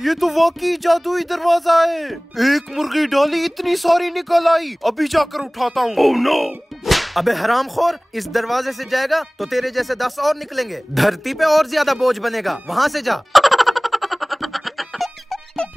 ये तो वाकई जादुई दरवाज़ा है। एक मुर्गी डाली इतनी सारी निकल आई अभी जाकर उठाता हूँ। Oh, no. अबे हराम खोर इस दरवाजे से जाएगा तो तेरे जैसे दस और निकलेंगे। धरती पे और ज़्यादा बोझ बनेगा। वहाँ से जा।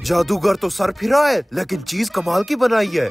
जादूगर तो सर फिरा है लेकिन चीज़ कमाल की बनाई है।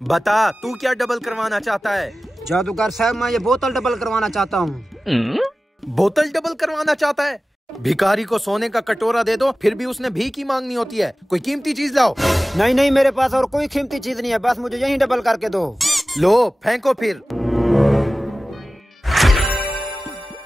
बता तू क्या डबल करवाना चाहता है? जादूगर साहब मैं ये बोतल डबल करवाना चाहता हूँ। बोतल डबल करवाना चाहता है? भिखारी को सोने का कटोरा दे दो फिर भी उसने भीख ही मांगनी होती है। कोई कीमती चीज़ लाओ। नहीं नहीं मेरे पास और कोई कीमती चीज़ नहीं है बस मुझे यही डबल करके दो। लो फेंको फिर।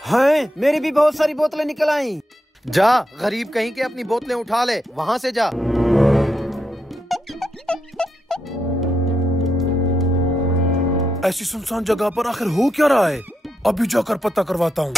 हैं मेरी भी बहुत सारी बोतलें निकल आई। जा गरीब कहीं के अपनी बोतलें उठा ले वहाँ से जा। ऐसी सुनसान जगह पर आखिर हो क्या रहा है? अभी जाकर पता करवाता हूँ।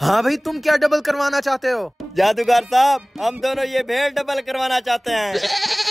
हाँ भाई तुम क्या डबल करवाना चाहते हो? जादूगर साहब हम दोनों ये भेड़ डबल करवाना चाहते हैं।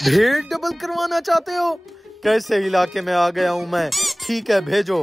भेड़ डबल करवाना चाहते हो? कैसे इलाके में आ गया हूँ मैं? ठीक है भेजो।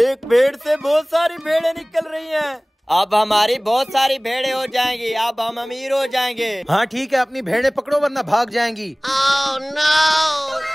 एक भेड़ से बहुत सारी भेड़ें निकल रही हैं। अब हमारी बहुत सारी भेड़ें हो जाएँगी अब हम अमीर हो जाएँगे। हाँ ठीक है अपनी भेड़ें पकड़ो वरना भाग जाएँगी। Oh, no!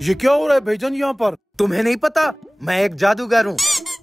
ये क्या हो रहा है भाईजान यहाँ पर? तुम्हें नहीं पता? मैं एक जादूगर हूँ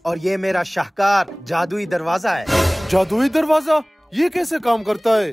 और ये मेरा शाहकार जादुई दरवाज़ा है। जादुई दरवाज़ा? ये कैसे काम करता है?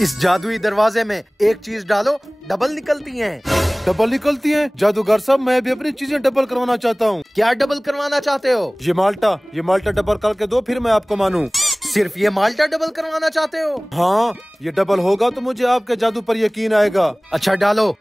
इस जादुई दरवाजे में एक चीज़ डालो, डबल निकलती है। डबल निकलती है? जादूगर साहब, मैं भी अपनी चीज़ें डबल करवाना चाहता हूँ। क्या डबल करवाना चाहते हो? ये माल्टा ये माल्टा डबल करके दो, फिर मैं आपको मानू। सिर्फ़ ये माल्टा डबल करवाना चाहते हो? हाँ ये डबल होगा तो मुझे आपके जादू पर यकीन आएगा। अच्छा डालो।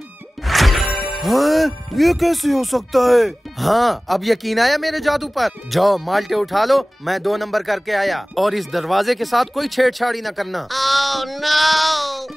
हाँ, ये कैसे हो सकता है? हाँ अब यकीन आया मेरे जादू पर। जाओ माल्टे उठा लो मैं दो नंबर करके आया। और इस दरवाजे के साथ कोई छेड़छाड़ी न करना। Oh, no!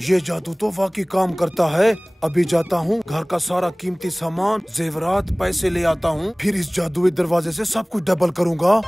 ये जादू तो वाकई काम करता है। अभी जाता हूँ घर का सारा कीमती सामान जेवरात पैसे ले आता हूँ। फिर इस जादुई दरवाजे से सब कुछ डबल करूँगा।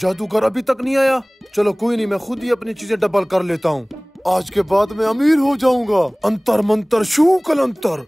जादूगर अभी तक नहीं आया। चलो कोई नहीं मैं खुद ही अपनी चीज़ें डबल कर लेता हूँ। आज के बाद मैं अमीर हो जाऊँगा। अंतर मंतर शू कल अंतर।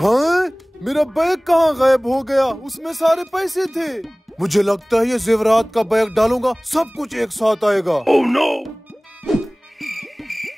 हाँ? मेरा बैग कहाँ गायब हो गया? उसमें सारे पैसे थे। मुझे लगता है ये जेवरात का बैग डालूँगा सब कुछ एक साथ आएगा। Oh, no!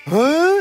है?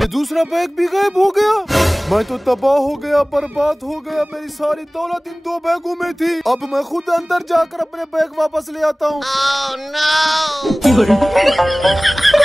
ये दूसरा बैग भी गायब हो गया? मैं तो तबाह हो गया बर्बाद हो गया। मेरी सारी दौलत इन दो बैगों में थी। अब मैं खुद अंदर जाकर अपने बैग वापस ले आता हूँ। Oh, no!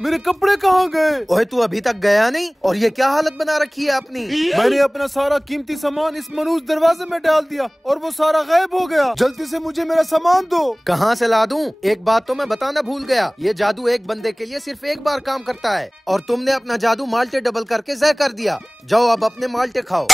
मेरे कपड़े कहाँ गए? ओए तू अभी तक गया नहीं? और ये क्या हालत बना रखी है अपनी? मैंने अपना सारा कीमती सामान इस मनुष्य दरवाजे में डाल दिया और वो सारा गायब हो गया। जल्दी से मुझे मेरा सामान दो। कहाँ से ला दूँ? एक बात तो मैं बताना भूल गया। ये जादू एक बंदे के लिए सिर्फ़ एक बार काम करता है। और तुमने अपना जादू माल्टे डबल करके जय कर दिया। जाओ अब अपने माल्टे खाओ।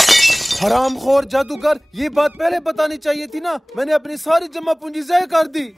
हराम खोर जादूगर ये बात पहले बतानी चाहिए थी ना? मैंने अपनी सारी जमा पूंजी जय कर दी।